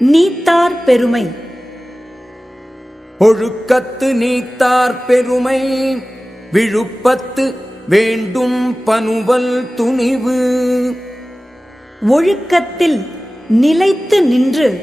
நீத்தார் பெருமை. ஒழுக்கத்து நீத்தார் பெருமை விழுப்பத்து வேண்டும் பனுவல் துணிவு. ஒழுக்கத்தில் நிலைத்து நின்று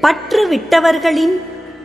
பற்று விட்டவர்களின்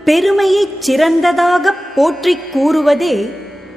பெருமையைச் சிறந்ததாகப் போற்றிக் கூறுவதே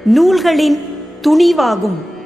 நூல்களின் துணிவாகும்.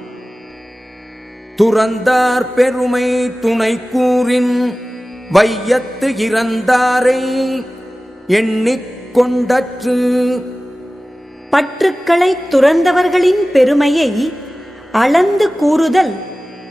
துறந்தார் பெருமை துணை கூறின் வையத்து இறந்தாரை எண்ணிக் கொண்டற்று. பற்றுக்களை துறந்தவர்களின் பெருமையை அளந்து கூறுதல்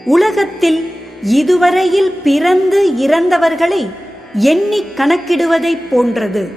உலகத்தில் இதுவரையில் பிறந்து இறந்தவர்களை எண்ணிக் கணக்கிடுவதைப் போன்றது.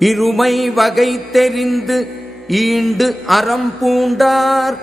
இருமை வகை தெரிந்து ஈண்டு அறம் பூண்டார்.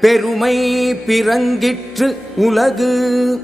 பெருமை பிறங்கிற்று உலகு.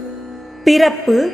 பிறப்பு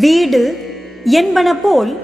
வீடு என்பன போல்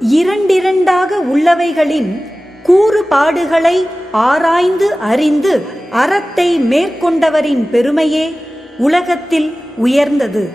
இரண்டிரண்டாக உள்ளவைகளின் கூறுபாடுகளை ஆராய்ந்து அறிந்து அறத்தை மேற்கொண்டவரின் பெருமையே உலகத்தில் உயர்ந்தது.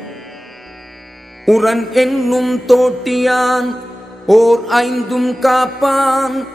உரன் என்னும் தோட்டியான் ஓர் ஐந்தும் காப்பான்.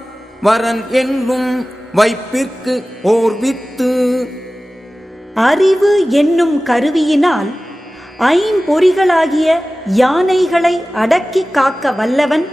வரன் என்னும் வைப்பிற்கு ஓர் வித்து. அறிவு என்னும் கருவியினால் ஐம்பொறிகளாகிய யானைகளை அடக்கி காக்க வல்லவன்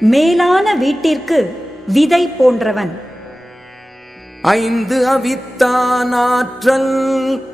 மேலான வீட்டிற்கு விதை போன்றவன். ஐந்து அவித்தான் ஆற்றல்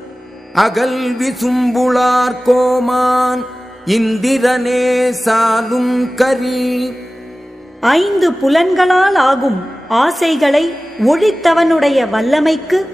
அகல் விசும்புளார் கோமான் இந்திரனே சாலும் கரி. ஐந்து புலன்களால் ஆகும் ஆசைகளை ஒழித்தவனுடைய வல்லமைக்கு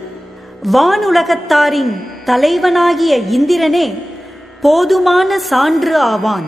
வானுலகத்தாரின் தலைவனாகிய இந்திரனே போதுமான சான்று ஆவான்.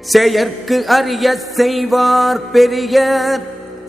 செயற்கு அறிய செய்வார் பெரியர்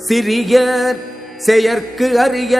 சிறியர் செயற்கு அறிய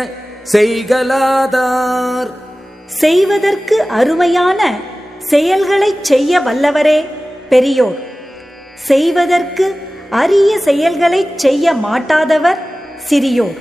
செய்கலாதார் செய்வதற்கு அருமையான செயல்களைச் செய்ய வல்லவரே பெரியோர். செய்வதற்கு அரிய செயல்களைச் செய்ய மாட்டாதவர் சிறியோர்.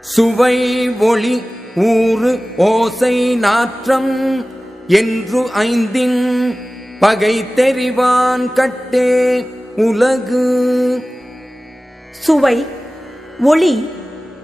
சுவை ஒளி ஊறு ஓசை நாற்றம் என்று ஐந்தின் பகை தெரிவான் கட்டே உலகு. சுவை ஒளி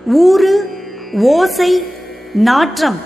ஊறு ஓசை நாற்றம்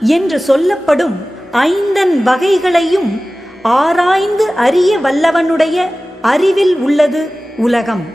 என்று சொல்லப்படும் ஐந்தன் வகைகளையும் ஆராய்ந்து அறிய வல்லவனுடைய அறிவில் உள்ளது உலகம்.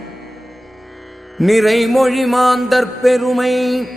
நிறைமொழி மாந்தர் பெருமை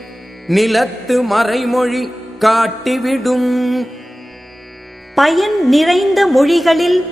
நிலத்து மறைமொழி காட்டிவிடும். பயன் நிறைந்த மொழிகளில்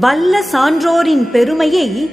வல்ல சான்றோரின் பெருமையை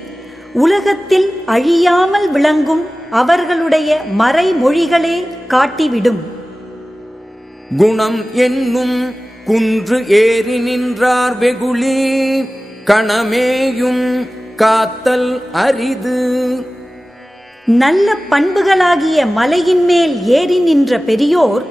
உலகத்தில் அழியாமல் விளங்கும் அவர்களுடைய மறைமொழிகளே காட்டிவிடும். குணம் என்னும் குன்று ஏறி நின்றார் வெகுளி கணமேயும் காத்தல் அரிது. நல்ல பண்புகளாகிய மலையின் மேல் ஏறி நின்ற பெரியோர்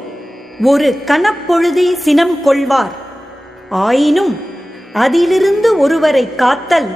ஒரு கணப்பொழுதே சினம் கொள்வார். ஆயினும் அதிலிருந்து ஒருவரை காத்தல்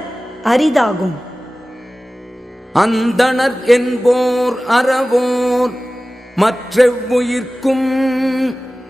அரிதாகும். அந்தணர் என்போர் அறவோர் மற்றெவ்வுயிர்க்கும்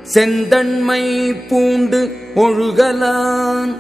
செந்தன்மை பூண்டு ஒழுகலான்.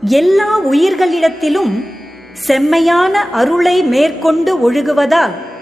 எல்லா உயிர்களிடத்திலும் செம்மையான அருளை மேற்கொண்டு ஒழுகுவதால்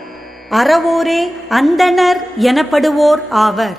அறவோரே அந்தணர் எனப்படுவோர் ஆவர்.